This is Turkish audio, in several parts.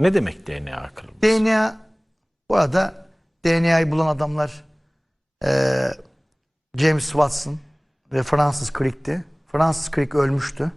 Ne demek DNA kırılması? DNA bu arada DNA'yı bulan adamlar eee, James Watson ve Francis Crick'ti. Francis Crick ölmüştü.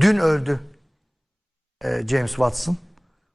Dün öldü eee, James Watson.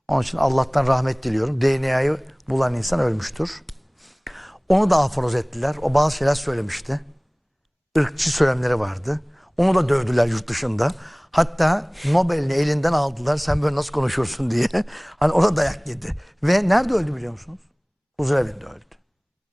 Onun için Allah'tan rahmet diliyorum. DNA'yı bulan insan ölmüştür. Onu da aforoz ettiler. O bazı şeyler söylemişti. Irkçı söylemleri vardı. Onu da dövdüler yurt dışında. Hatta Nobel'ini elinden aldılar. Sen böyle nasıl konuşursun diye. Hani ona dayak yedi. Ve nerede öldü biliyor musunuz? Huzur öldü.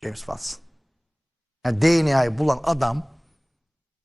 James Watson. Yani DNA'yı bulan adam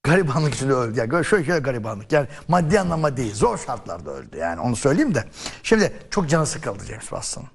garibanlık içinde öldü. Yani şöyle şöyle garibanlık. Yani maddi anlamda değil. Zor şartlarda öldü. Yani onu söyleyeyim de. Şimdi çok canı sıkıldı James Watson'ın.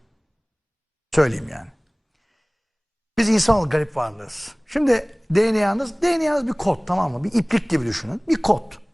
Söyleyeyim yani. Biz insan garip varlığız. Şimdi DNA'nız, DNA'nız bir kod tamam mı? Bir iplik gibi düşünün. Bir kod.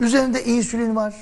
Üzerinde insülin var.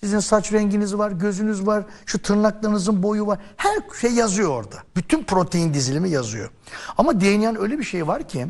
Sizin saç renginiz var, gözünüz var, şu tırnaklarınızın boyu var. Her şey yazıyor orada. Bütün protein dizilimi yazıyor. Ama DNA'nın öyle bir şey var ki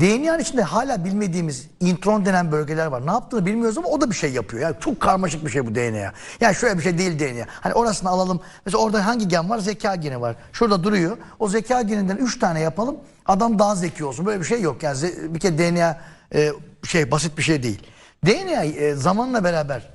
DNA'nın içinde hala bilmediğimiz intron denen bölgeler var. Ne yaptığını bilmiyoruz ama o da bir şey yapıyor. Yani çok karmaşık bir şey bu DNA. Yani şöyle bir şey değil DNA. Hani orasını alalım. Mesela orada hangi gen var? Zeka geni var. Şurada duruyor. O zeka geninden 3 tane yapalım. Adam daha zeki olsun. Böyle bir şey yok. Yani bir kere DNA e, şey basit bir şey değil. DNA e, zamanla beraber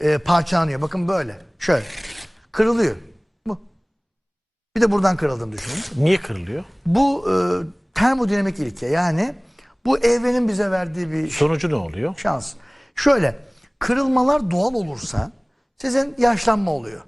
e, parçalanıyor. Bakın böyle. Şöyle. Kırılıyor. Bu. Bir de buradan kırıldığını düşünün. Niye kırılıyor? Bu e, termodinamik ilke yani bu evrenin bize verdiği bir Sonucu ne oluyor? şans. Şöyle kırılmalar doğal olursa sizin yaşlanma oluyor.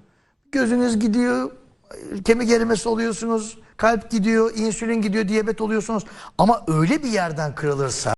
Gözünüz gidiyor, kemik erimesi oluyorsunuz, kalp gidiyor, insülin gidiyor, diyabet oluyorsunuz. Ama öyle bir yerden kırılırsa